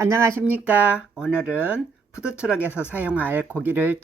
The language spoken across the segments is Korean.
안녕하십니까. 오늘은 푸드트럭에서 사용할 고기를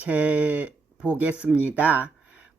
재보겠습니다.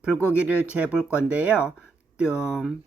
불고기를 재볼 건데요. 좀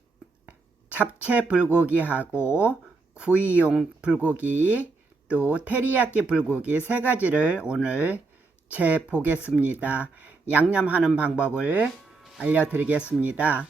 잡채 불고기하고 구이용 불고기 또 테리야끼 불고기 세 가지를 오늘 재보겠습니다. 양념하는 방법을 알려드리겠습니다.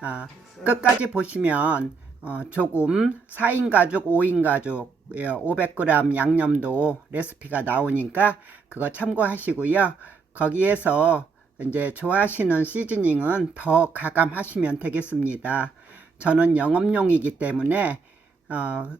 아, 끝까지 보시면 어, 조금 4인 가족, 5인 가족 500g 양념도 레시피가 나오니까 그거 참고하시고요. 거기에서 이제 좋아하시는 시즈닝은 더 가감하시면 되겠습니다. 저는 영업용이기 때문에 어,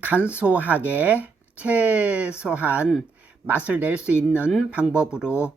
간소하게 최소한 맛을 낼 수 있는 방법으로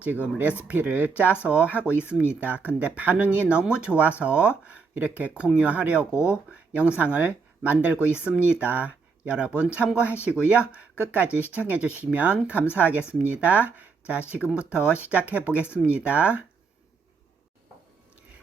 지금 레시피를 짜서 하고 있습니다. 근데 반응이 너무 좋아서 이렇게 공유하려고 영상을 만들고 있습니다. 여러분 참고하시고요. 끝까지 시청해 주시면 감사하겠습니다. 자, 지금부터 시작해 보겠습니다.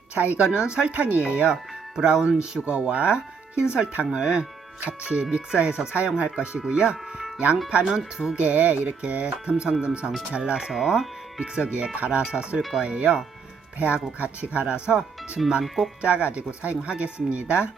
자, 이거는 설탕이에요. 브라운 슈거와 흰 설탕을 같이 믹서해서 사용할 것이고요. 양파는 두 개 이렇게 듬성듬성 잘라서 믹서기에 갈아서 쓸 거예요. 배하고 같이 갈아서 즙만 꼭 짜가지고 사용하겠습니다.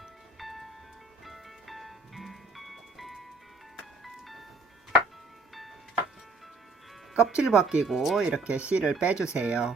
껍질 벗기고 이렇게 씨를 빼주세요.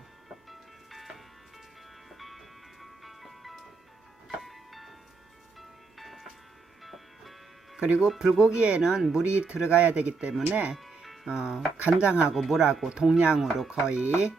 그리고 불고기에는 물이 들어가야 되기 때문에 어, 간장하고 물하고 동량으로 거의 에,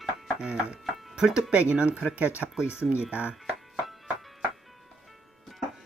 불뚝배기는 그렇게 잡고 있습니다.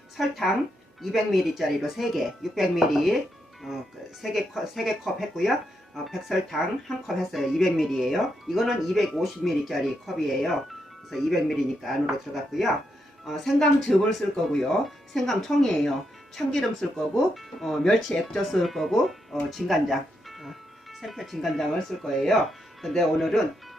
설탕 200ml짜리로 3개, 600ml 어, 3개, 컵, 3개 컵 했고요. 어, 백설탕 한 컵 했어요. 200ml예요. 이거는 250ml짜리 컵이에요. 그래서 200ml니까 안으로 들어갔고요. 어, 생강즙을 쓸 거고요. 생강청이에요. 참기름 쓸 거고 어, 멸치 액젓 쓸 거고 어, 진간장 어, 생표 진간장을 쓸 거예요. 근데 오늘은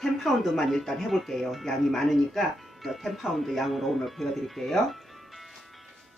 10파운드만 일단 해볼게요. 양이 많으니까 10파운드 양으로 오늘 보여드릴게요.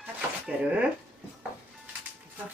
다섯 개를 해서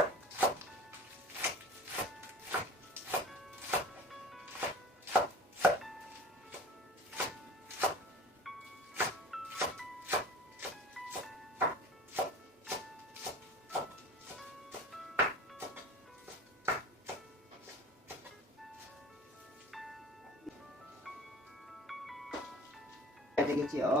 되겠지요.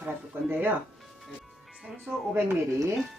갈아줄 건데요. 생수 500ml.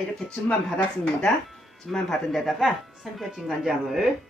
이렇게 즙만 받았습니다. 즙만 받은 데다가 생표 진간장을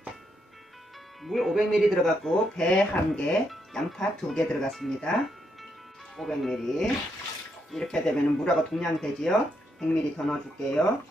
물 500ml 들어갔고 배한 개, 양파 두개 들어갔습니다. 500ml 이렇게 되면 물하고 동량되지요. 100ml 더 넣어줄게요.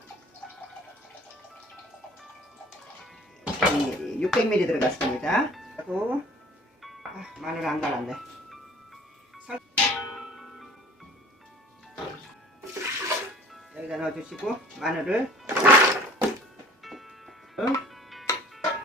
100ml, 600ml 들어갔습니다. 그리고 아, 마늘 안 갈았네. 여기다 넣어주시고 마늘을 어?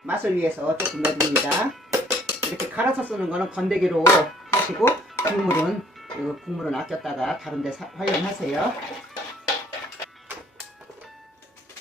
맛을 위해서 조금 넣어줍니다. 이렇게 갈아서 쓰는 거는 건더기로 하시고 국물은 국물은 아꼈다가 다른 데 사- 활용하세요.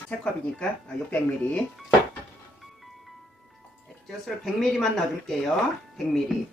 세 컵이니까 600ml. 액젓을 100ml만 넣어줄게요. 100ml.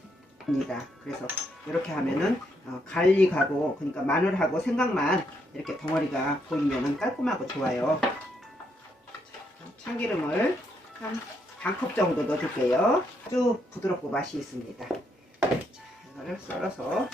입니다. 그래서 이렇게 하면은 어, 갈릭하고 그러니까 마늘하고 생강만 이렇게 덩어리가 보이면은 깔끔하고 좋아요. 자, 참기름을 한 반컵 정도 넣어줄게요. 아주 부드럽고 맛이 있습니다. 자, 이거를 썰어서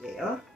넣어줄게요.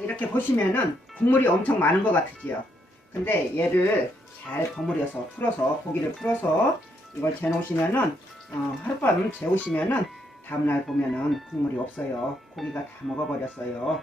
이렇게 보시면은 국물이 엄청 많은 것 같으지요. 근데 얘를 잘 버무려서 풀어서 고기를 풀어서 이걸 재놓으시면은 어, 하룻밤 재우시면은 다음날 보면은 국물이 없어요. 고기가 다 먹어버렸어요.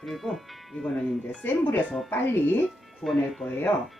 그리고 이거는 이제 센 불에서 빨리 구워낼 거예요.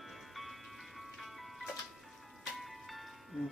음,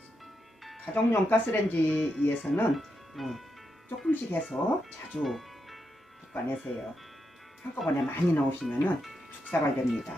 가정용 가스레인지에서는 어, 조금씩 해서 자주 볶아내세요. 한꺼번에 많이 넣으시면은 죽사갈 됩니다.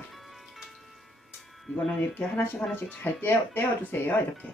이거는 이렇게 하나씩 하나씩 잘 떼어, 떼어주세요. 이렇게.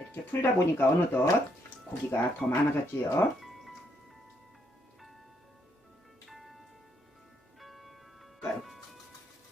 이렇게 풀다 보니까 어느덧 고기가 더 많아졌지요.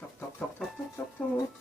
톡톡톡톡톡톡톡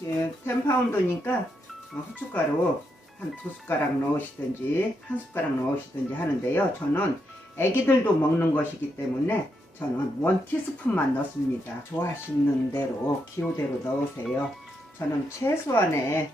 이렇게 10파운드니까 어, 후춧가루 한 두 숟가락 넣으시든지 한 숟가락 넣으시든지 하는데요. 저는 애기들도 먹는 것이기 때문에 저는 원 티스푼만 넣습니다. 좋아하시는 대로 기호대로 넣으세요. 저는 최소한의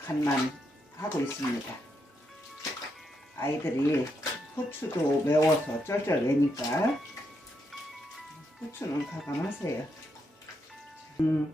간만 하고 있습니다. 아이들이 후추도 매워서 쩔쩔 매니까 후추는 가감하세요. 음,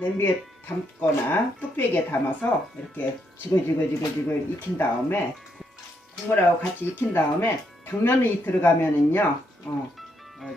냄비에 담거나 뚝배기에 담아서 이렇게 지글지글지글지글 익힌 다음에 국물하고 같이 익힌 다음에 당면이 들어가면은요 어, 어,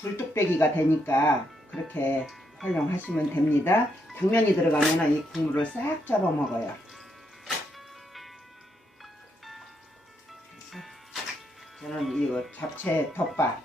불뚝배기가 되니까 그렇게 활용하시면 됩니다. 당면이 들어가면 이 국물을 싹 잡아 먹어요. 저는 이거 잡채 덮밥,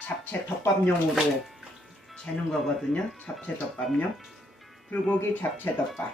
잡채 덮밥용으로 재는 거거든요. 잡채 덮밥용. 불고기 잡채 덮밥.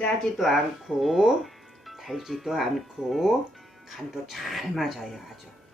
짜지도 않고 달지도 않고 간도 잘 맞아요 아주 자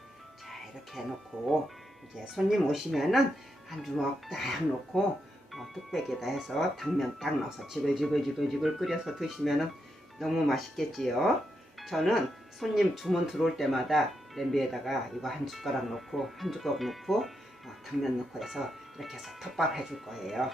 이렇게 해놓고 이제 손님 오시면은 한 주먹 딱 놓고 어, 뚝배기에다 해서 당면 딱 넣어서 지글지글지글지글 끓여서 드시면은 너무 맛있겠지요? 저는 손님 주문 들어올 때마다 냄비에다가 이거 한 숟가락 넣고 한 주걱 넣고 어, 당면 넣고 해서 이렇게 해서 덮밥 해줄 거예요.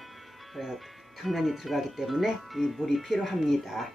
그래서 당면이 들어가기 때문에 이 물이 필요합니다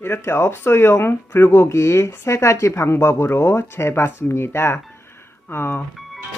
이렇게 업소용 불고기 세 가지 방법으로 재봤습니다. 어,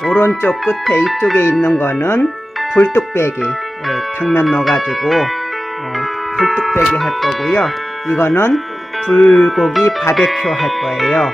오른쪽 끝에 이쪽에 있는 거는 불뚝배기 예, 당면 넣어가지고 어, 불뚝배기 할 거고요. 이거는 불고기 바베큐 할 거예요.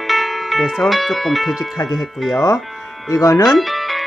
그래서 조금 되직하게 했고요. 이거는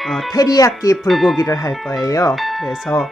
어, 테리야끼 불고기를 할 거예요. 그래서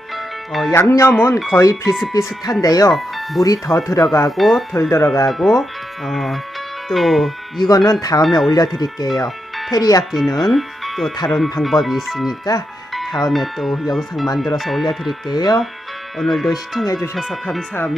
어, 양념은 거의 비슷비슷한데요. 물이 더 들어가고 덜 들어가고 어, 또 이거는 다음에 올려드릴게요. 테리야끼는 또 다른 방법이 있으니까 다음에 또 영상 만들어서 올려드릴게요. 오늘도 시청해 주셔서 감사합니다.